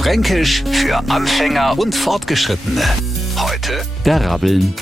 Fränkisch für Anfänger und Fortgeschrittene. Heute Der Rabbeln.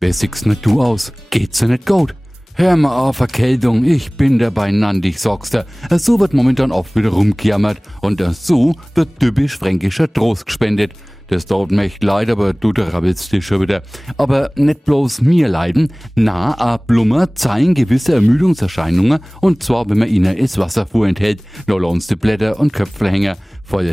Wer siehst nicht du aus? Geht's dir nicht gut? Hör mal auf, Erkältung, ich bin der beieinander, ich sag's dir. So wird momentan oft wieder rumgejammert und so wird typisch fränkischer Trost gespendet. Das dauert mir leid, aber du der rabbelst dich schon wieder. Aber nicht bloß mir leiden, na, a Blummer zeigen gewisse Ermüdungserscheinungen und zwar, wenn man ihnen das Wasser vorenthält, die Blätter und Köpflehänger. Voller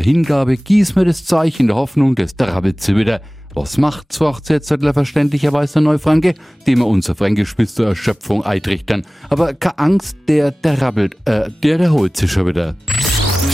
Hingabe gieß mir das Zeichen der Hoffnung, das der rabbelt sie wieder. Was macht fragt jetzt verständlicherweise der Neufranke, dem er unser Fränkisch bis zur Erschöpfung eintrichtern. Aber keine Angst, der, der rabbelt, äh, der, der holt sich schon wieder.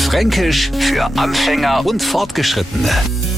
Fränkisch für Anfänger und Fortgeschrittene.